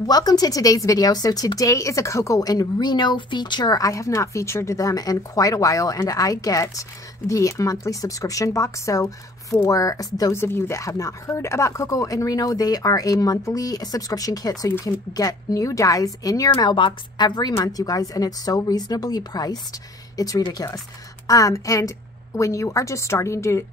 Welcome to today's video. So today is a Coco and Reno feature. I have not featured them in quite a while and I get the monthly subscription box. So for those of you that have not heard about Coco and Reno, they are a monthly subscription kit so you can get new dies in your mailbox every month, you guys, and it's so reasonably priced. It's ridiculous. Um, and when you are just starting to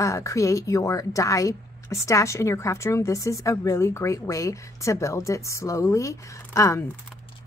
uh, create your die stash in your craft room, this is a really great way to build it slowly. Um,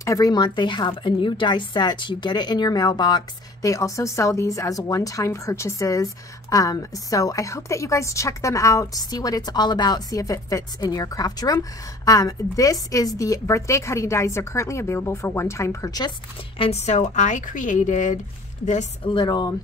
every month they have a new die set. You get it in your mailbox. They also sell these as one-time purchases. Um, so I hope that you guys check them out, see what it's all about, see if it fits in your craft room. Um, this is the birthday cutting dies. They're currently available for one-time purchase. And so I created this little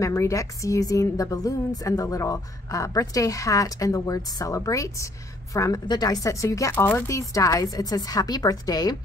memory dex using the balloons and the little uh, birthday hat and the word celebrate from the die set. So you get all of these dies. It says happy birthday.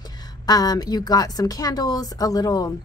Um, you got some candles, a little,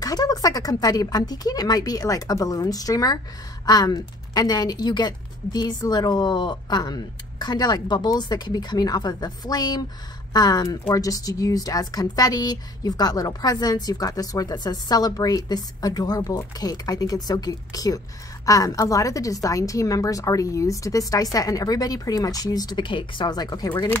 kind of looks like a confetti. I'm thinking it might be like a balloon streamer. Um, and then you get these little um, kind of like bubbles that can be coming off of the flame um, or just used as confetti. You've got little presents. You've got this word that says celebrate this adorable cake. I think it's so cute. Um, a lot of the design team members already used this die set and everybody pretty much used the cake. So I was like, okay, we're going to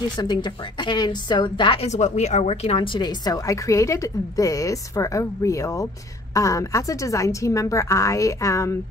do something different. And so that is what we are working on today. So I created this for a reel. Um, as a design team member, I am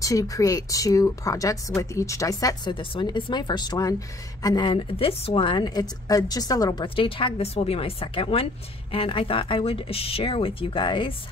to create two projects with each die set. So this one is my first one. And then this one, it's a, just a little birthday tag. This will be my second one. And I thought I would share with you guys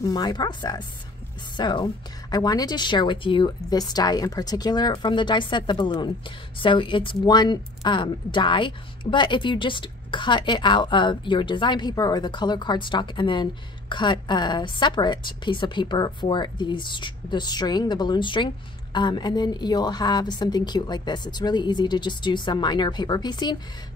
my process. So I wanted to share with you this die in particular from the die set, the balloon. So it's one um, die, but if you just cut it out of your design paper or the color cardstock and then cut a separate piece of paper for these the string, the balloon string, um, and then you'll have something cute like this. It's really easy to just do some minor paper piecing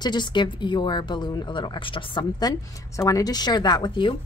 to just give your balloon a little extra something. So I wanted to share that with you.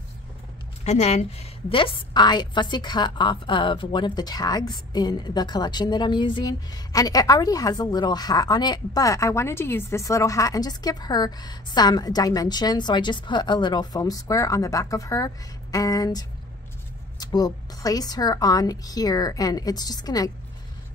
And then this I fussy cut off of one of the tags in the collection that I'm using. And it already has a little hat on it, but I wanted to use this little hat and just give her some dimension. So I just put a little foam square on the back of her and we'll place her on here and it's just gonna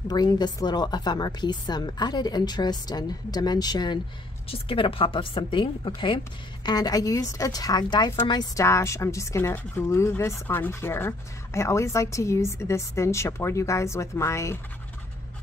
bring this little ephemera piece some added interest and dimension just give it a pop of something, okay? And I used a tag die for my stash. I'm just gonna glue this on here. I always like to use this thin chipboard, you guys, with my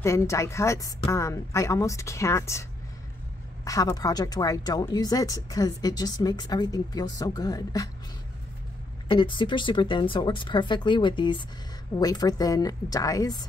thin die cuts. Um, I almost can't have a project where I don't use it because it just makes everything feel so good. and it's super, super thin, so it works perfectly with these wafer thin dies.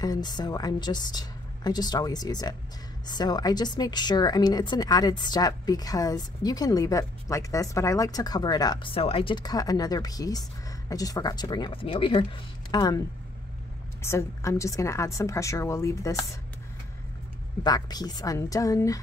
And so I'm just, I just always use it. So I just make sure, I mean, it's an added step because you can leave it like this, but I like to cover it up. So I did cut another piece. I just forgot to bring it with me over here. Um, so I'm just gonna add some pressure. We'll leave this back piece undone.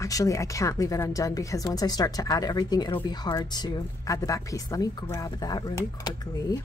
Actually, I can't leave it undone because once I start to add everything, it'll be hard to add the back piece. Let me grab that really quickly.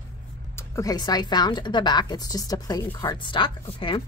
Okay, so I found the back. It's just a plain cardstock, okay?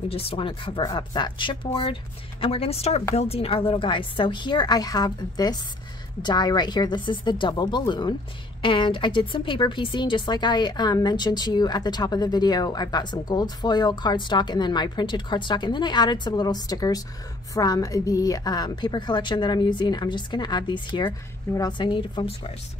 We just want to cover up that chipboard and we're going to start building our little guys. So here I have this die right here. This is the double balloon and I did some paper piecing just like I um, mentioned to you at the top of the video. I've got some gold foil cardstock and then my printed cardstock and then I added some little stickers from the um, paper collection that I'm using. I'm just going to add these here. You know what else I need? Foam squares.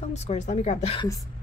Foam squares. Let me grab those.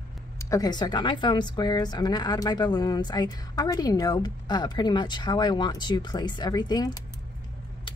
Okay, so I got my foam squares. I'm gonna add my balloons. I already know uh, pretty much how I want to place everything.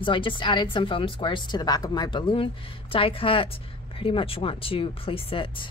So I just added some foam squares to the back of my balloon die cut. Pretty much want to place it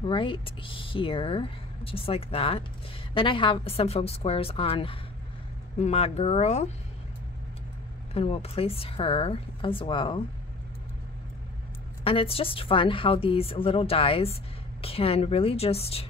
right here, just like that. Then I have some foam squares on my girl and we'll place her as well. And it's just fun how these little dies can really just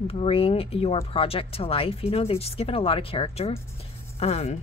bring your project to life. You know, they just give it a lot of character. Um,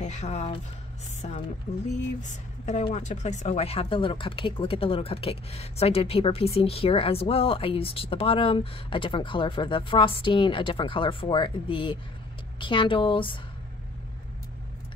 I have some leaves that I want to place. Oh, I have the little cupcake. Look at the little cupcake. So I did paper piecing here as well. I used the bottom, a different color for the frosting, a different color for the candles.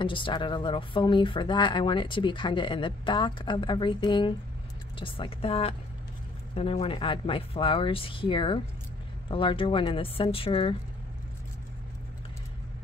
and just added a little foamy for that. I want it to be kind of in the back of everything, just like that. Then I want to add my flowers here, the larger one in the center.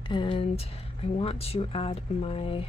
And I want to add my,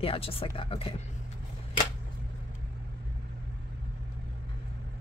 yeah, just like that, okay.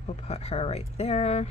We'll put her right there.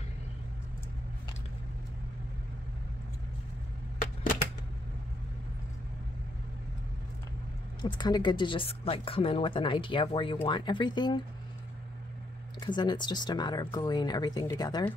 it's kind of good to just like come in with an idea of where you want everything because then it's just a matter of gluing everything together.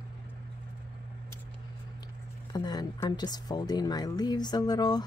And then I'm just folding my leaves a little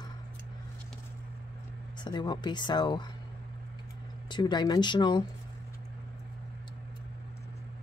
so they won't be so two-dimensional.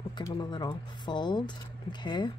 We'll give them a little fold, okay?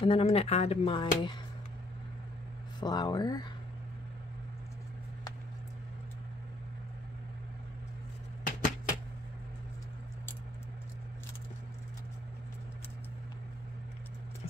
And then I'm going to add my flower.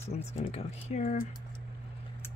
This one's gonna go here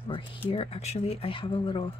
or here. Actually, I have a little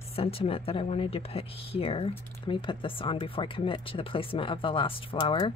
sentiment that I wanted to put here. Let me put this on before I commit to the placement of the last flower.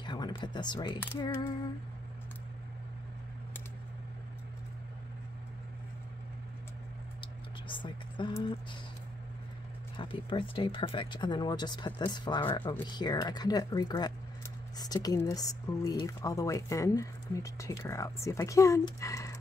Yeah, I want to put this right here. Just like that happy birthday, perfect. And then we'll just put this flower over here. I kind of regret sticking this leaf all the way in. Let me take her out, see if I can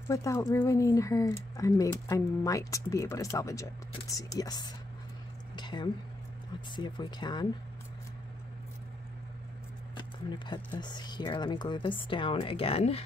without ruining her. I may, I might be able to salvage it. Let's see, yes. Okay, let's see if we can. I'm gonna put this here. Let me glue this down again.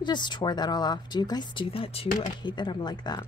I just tore that all off. Do you guys do that too? I hate that I'm like that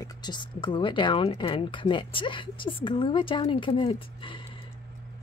like just glue it down and commit. just glue it down and commit.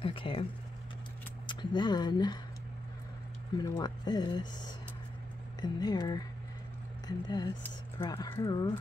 Okay. Then I'm gonna want this in there and this right here.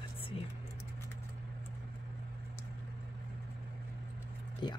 Let's see. Yeah,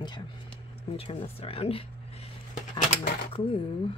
okay. Let me turn this around. Add my glue.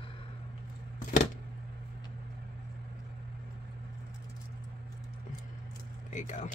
You go.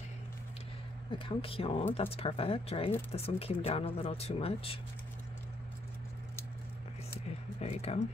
Look how cute. That's perfect, right? This one came down a little too much. There you go.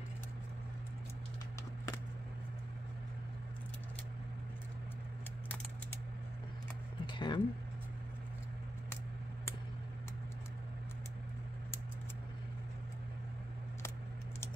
Okay.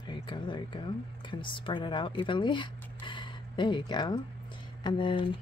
There you go, there you go. Kind of spread it out evenly. there you go. And then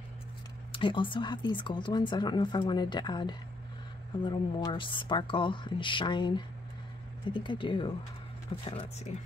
I also have these gold ones. I don't know if I wanted to add a little more sparkle and shine. I think I do. Okay, let's see.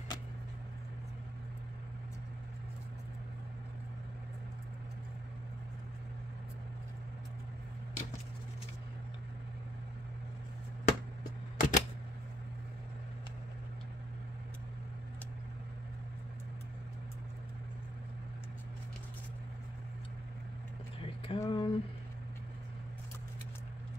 go.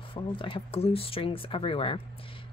Fold. I have glue strings everywhere.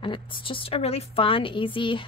And it's just a really fun, easy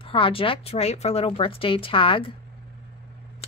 project, right, for a little birthday tag.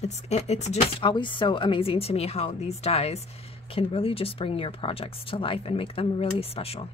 It's, it's just always so amazing to me how these dies can really just bring your projects to life and make them really special.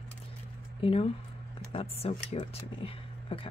You know, that's so cute to me. Okay.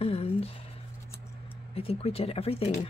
And I think we did everything.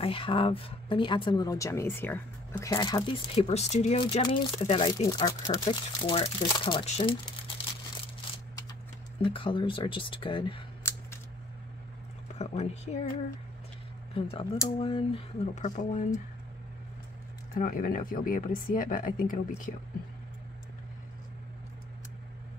I have, let me add some little jemmies here. Okay, I have these Paper Studio jemmies that I think are perfect for this collection. The colors are just good. Put one here and a little one, a little purple one. I don't even know if you'll be able to see it, but I think it'll be cute.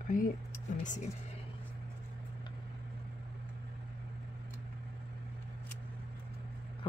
Right? Let me see.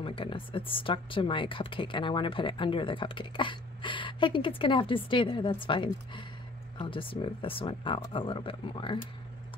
Oh my goodness, it's stuck to my cupcake and I want to put it under the cupcake. I think it's to have to stay there. That's fine. I'll just move this one out a little bit more.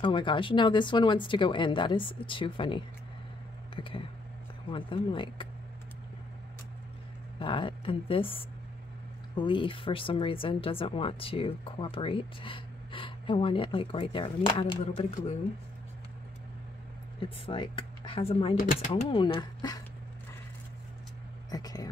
Oh my gosh, now this one wants to go in. That is too funny. Okay, I want them like that. And this leaf, for some reason, doesn't want to cooperate. I want it like right there. Let me add a little bit of glue. It's like, has a mind of its own. okay.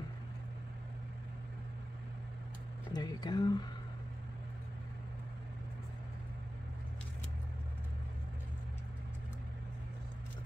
There you go.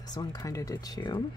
This one kind of did too.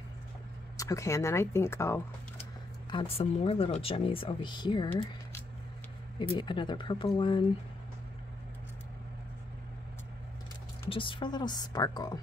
Okay, and then I think I'll add some more little jummies over here. Maybe another purple one. Just for a little sparkle,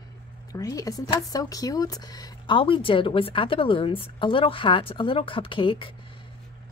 right? Isn't that so cute? All we did was add the balloons, a little hat, a little cupcake.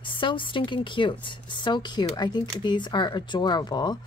So stinking cute. So cute. I think these are adorable.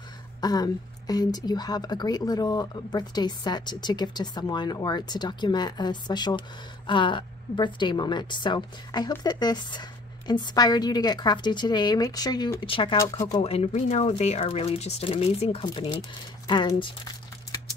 Um, and you have a great little birthday set to gift to someone or to document a special uh, birthday moment. So I hope that this inspired you to get crafty today. Make sure you check out Coco and Reno. They are really just an amazing company and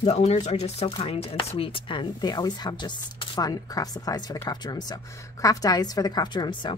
the owners are just so kind and sweet and they always have just fun craft supplies for the craft room. So craft dies for the craft room. So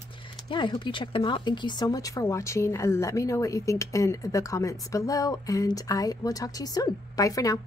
yeah, I hope you check them out. Thank you so much for watching. Let me know what you think in the comments below and I will talk to you soon. Bye for now.